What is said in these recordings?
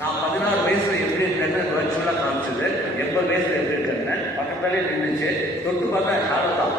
நான் பதினாறு வயசுல எப்படி இருக்கேன்னு virtual-ஆ காமிச்சது. எண்பது வயசுல எப்படி இருக்கேன்னு பக்கத்தாலே நின்றுச்சு தொட்டு பார்த்தா ஷாலோ தான்.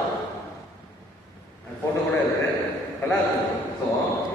ஃபோட்டோ கூட இருக்கு. நல்லா இருக்கும் ஸோ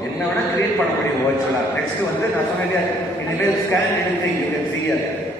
என்ன வேணா கிரியேட் பண்ண முடியும் virtual-ஆ நெக்ஸ்ட் வந்து நான் சொன்னேன் இனிமேல் scan anything you can see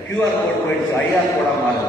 QR code போயிடுச்சு. ஐஆர் கோடாக மாறுது.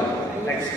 நெக்ஸ்ட்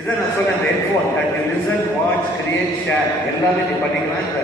இதை நான் சொன்னேன் இந்த headphone that you listen watch create share எல்லாமே நீ பண்ணிக்கலாம். இந்த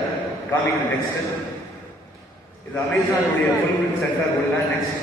காமிக்கிற நெக்ஸ்ட் இது அமேசானுடைய ஃபுல்ஃபில் சென்டர் உள்ள next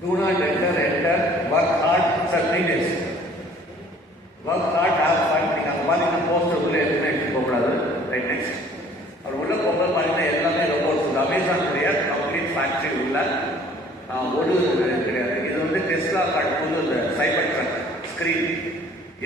do not enter enter work hard sir work hard of fun நீங்கள் அங்கே பார்த்தீங்கன்னா போஸ்டர் உள்ளே எதுவுமே எடுத்து போகக்கூடாது ரைட் நெக்ஸ்ட் அவர் உள்ள போகும்போது பார்த்தீங்கன்னா எல்லாமே ரோபோட்ஸ் இந்த அமேசானுடைய கம்ப்ளீட் ஃபேக்ட்ரி உள்ள ஒரு கிடையாது. இது வந்து டெஸ்லா வந்து இந்த சைபர் ட்ரக் ஸ்க்ரீன்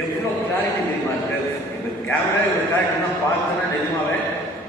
எவ்வளோ கிளாரிட்டி தெரியுமா இருக்கு இந்த கேமரா ஒரு கிளாரிட்டினா பார்த்தோன்னா நிஜமாவே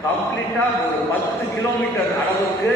கம்ப்ளீட்டாக ஒரு பத்து கிலோமீட்டர் அளவுக்கு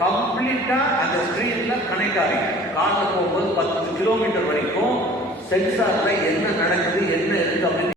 கம்ப்ளீட்டாக அந்த ஸ்க்ரீனில் கனெக்ட் ஆகிங்க காரில் போகும்போது பத்து கிலோமீட்டர் வரைக்கும் சென்சாரில் என்ன நடக்குது என்ன இருக்குது அப்படின்னு